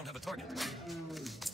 Don't have a target.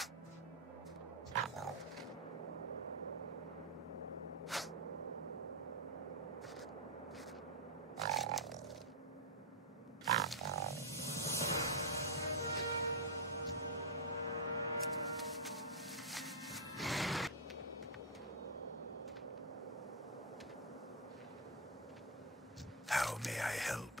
How may I help?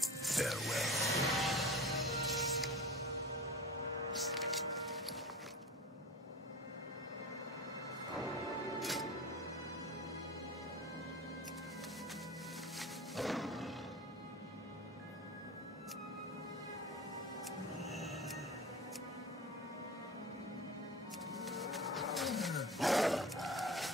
Farewell.